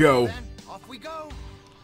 go. Off we go.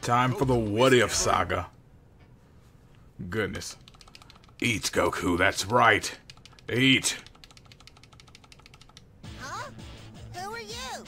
Time for the what if saga. Goodness. Eat, Goku, that's right. Eat. Huh? Who are you?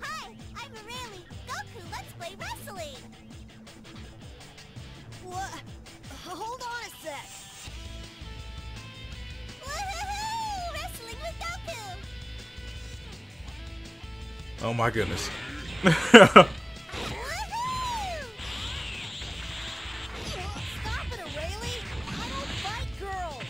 Hi, I'm Arale. Goku, let's play wrestling. What? Hold on a sec. Oh my goodness. Woohoo! Stop it, Arale. I don't fight girls.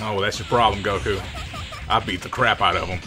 Oh, that's your problem, Goku. I beat the crap out of him.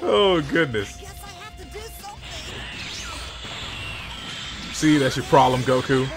oh goodness. Guess I have to do something. See, that's your problem, Goku.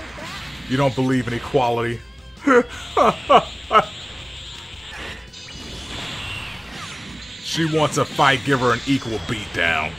You don't believe in equality. she wants a fight, give her an equal beatdown.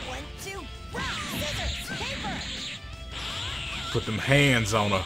Put them hands on her.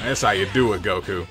That's how you do it, Goku.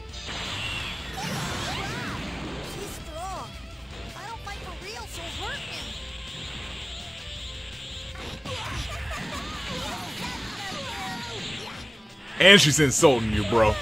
And she's insulting you, bro.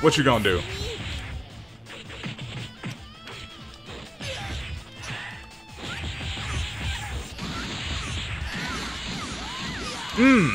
What you gonna do? Goes.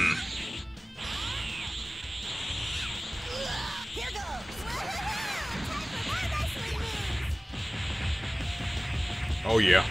Oh yeah.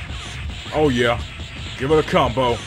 Oh yeah. Give it a combo.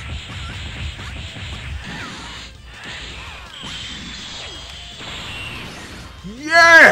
Yeah!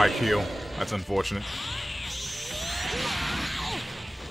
Quite heal. That's unfortunate.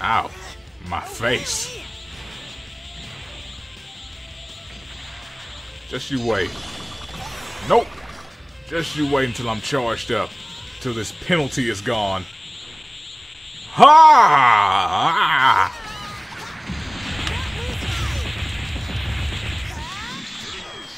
Ow. My face. Just you wait. Nope. Just you wait until I'm charged up. Till this penalty is gone. Ha!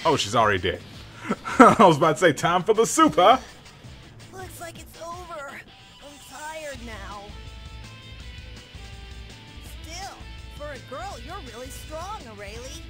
Oh, she's already dead. I was about to say, time for the super. Looks like it's over. I'm tired now. Still, for a girl, you're really strong, Arale.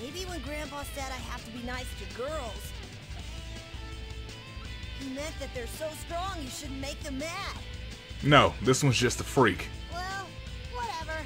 Maybe when Grandpa said I have to be nice to girls, he meant that they're so strong you shouldn't make them mad. No, this one's just a freak. Well, whatever.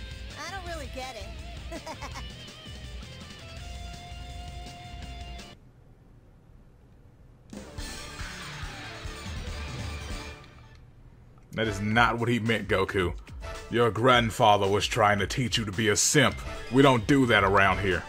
That is not what he meant, Goku. Your grandfather was trying to teach you to be a simp. We don't do that around here.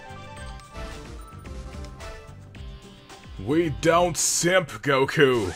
We don't simp, Goku.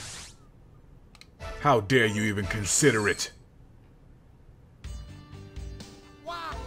How dare you even consider it?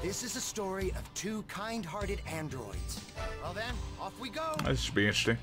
This is a story of two kind-hearted androids. Well then, off we go. That should be interesting.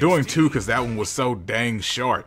Doing two because that one was so dang short.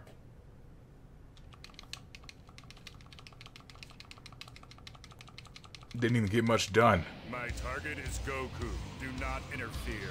Didn't even get much done. My target is Goku. Do not interfere.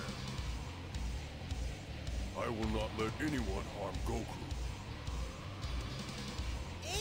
I will not let anyone harm Goku.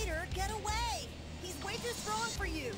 Eighter, get away! He's way too strong for you.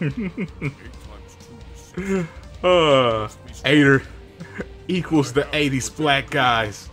Eight times two is six. Uh, Eighter equals the 80s black guys.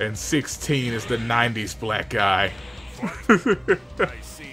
And 16 is the 90s black guy. I see.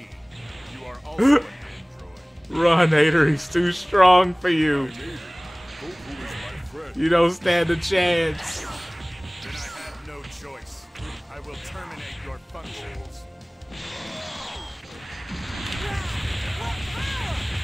Run, Eighter, he's too strong for you. You don't stand a chance. Then I have no choice. I will terminate your functions.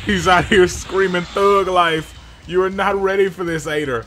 He's out here screaming thug life. You are not ready for this, Eighter.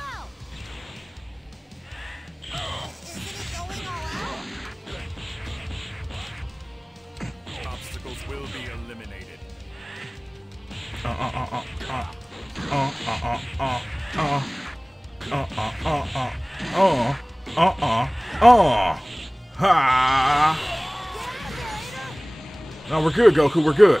No, we're good, Goku. We're good.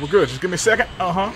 We're good. Just give me a second. Uh huh.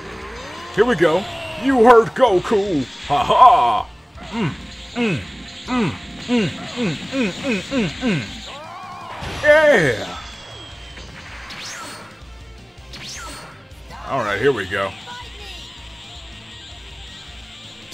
Here we go. You heard Goku. Ha ha. Mm, mm, mm, mm, mm, mm, mm, mm, mm. Yeah. All right, here we go.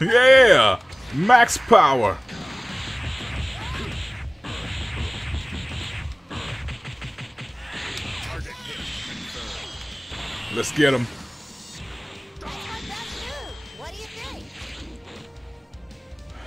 Yeah! Max power! Let's get him.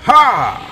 That's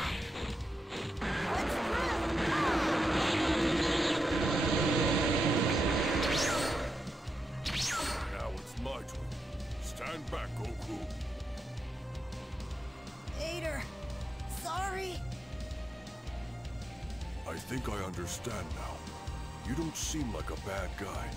think I understand now. You don't seem like a bad guy.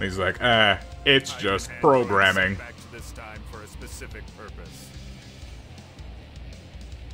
He's like, ah, it's I just programming. Back to this time for a specific purpose.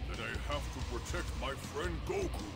That I have to protect my friend Goku.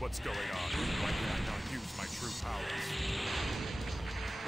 What's going on? Why can I not use my true powers?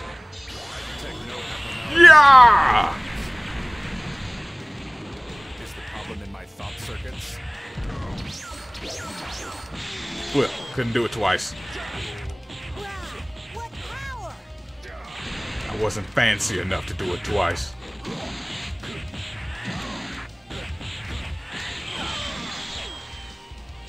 I detect no abnormality. Yeah! Is problem in my thought circuits? Flip. Couldn't do it twice. Wow! I wasn't fancy enough to do it twice.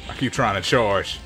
I keep trying to charge.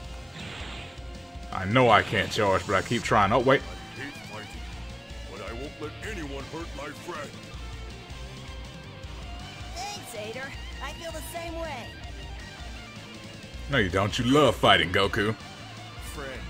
I know I can't charge, but I keep trying. Oh, wait. I hate fighting, but I won't let anyone hurt my friend. Thanks, Eighter. I feel the same way. No, you don't. You love fighting, Goku. Friend.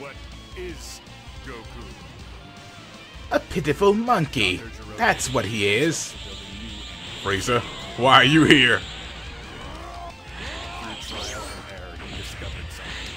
What is Goku? A pitiful monkey. That's what he is. Frieza, why are you here? Through trial and error, he discovered something.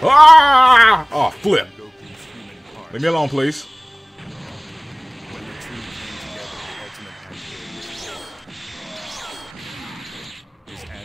Ah! Oh, flip. Goku's human heart. Leave me alone, please.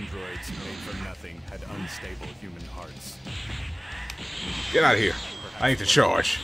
Androids, made from nothing, had unstable human hearts. Get out of here. I need to charge.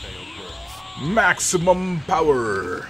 Maximum power.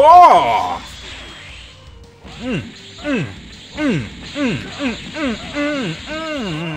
Oh! Mm, mm, mm, mm, mm, mm, mm,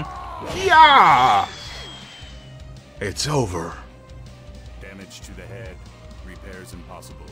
mm. Yeah! It's over. Damage to the head, repairs impossible.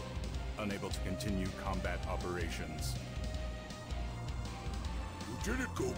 Unable to continue combat operations. You did it, Goku.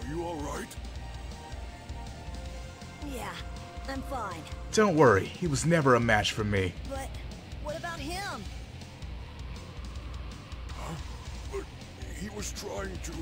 Are you alright? Yeah, I'm fine. Don't worry, he was never a match for me. But what about him? Huh? But he was trying to.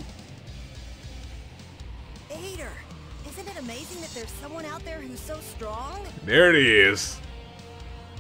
Eighter, isn't it amazing that there's someone out there who's so strong? There it is.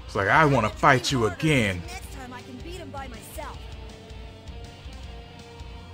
It's like, I want to fight you again. Next time I can beat him by myself.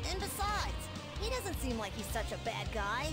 And besides, he doesn't seem like he's such a bad guy.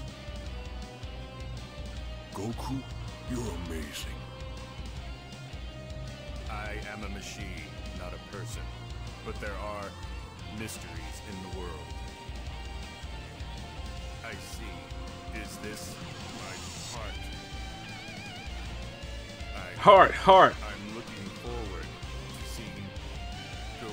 Goku, you're amazing. I am a machine, not a person. But there are mysteries in the world. I see. Is this my heart? I, Heart, heart. I'm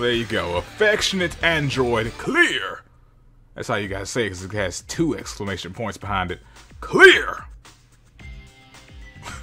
there you go. Affectionate android clear. That's how you gotta say because it has two exclamation points behind it. Clear.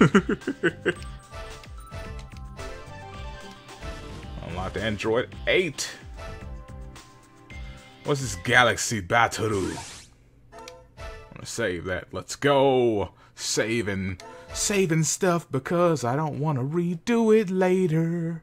Unlock the Android 8. What's this galaxy battle? I'm gonna save that. Let's go. Saving, saving stuff because I don't want to redo it later.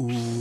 Ooh.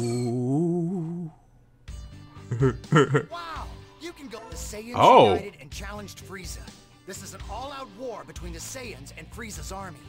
Wow! You can go. The Saiyans Oh. united and challenged Frieza. This is an all-out war between the Saiyans and Frieza's army.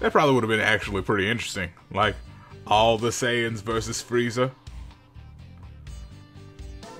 That probably would have been actually pretty interesting. Like, all the Saiyans versus Frieza.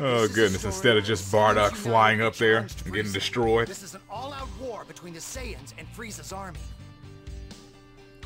Oh This is a goodness, instead of just Bardock flying up there and getting destroyed. This is an all-out war between the Saiyans and Frieza's army.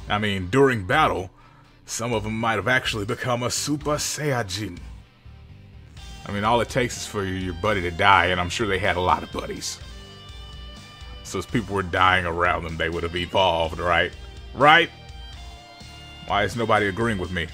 I mean, during battle, some of them might have actually become a Super Saiyajin. I mean, all it takes is for your buddy to die, and I'm sure they had a lot of buddies. So as people were dying around them, they would have evolved, right? Right? Why is nobody agreeing with me?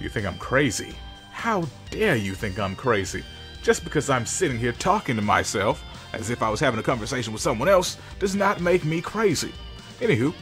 You think I'm crazy? How dare you think I'm crazy? Just because I'm sitting here talking to myself as if I was having a conversation with someone else does not make me crazy. Anywho,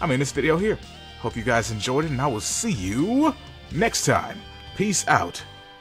I'm in this video here. Hope you guys enjoyed it, and I will see you next time. Peace out,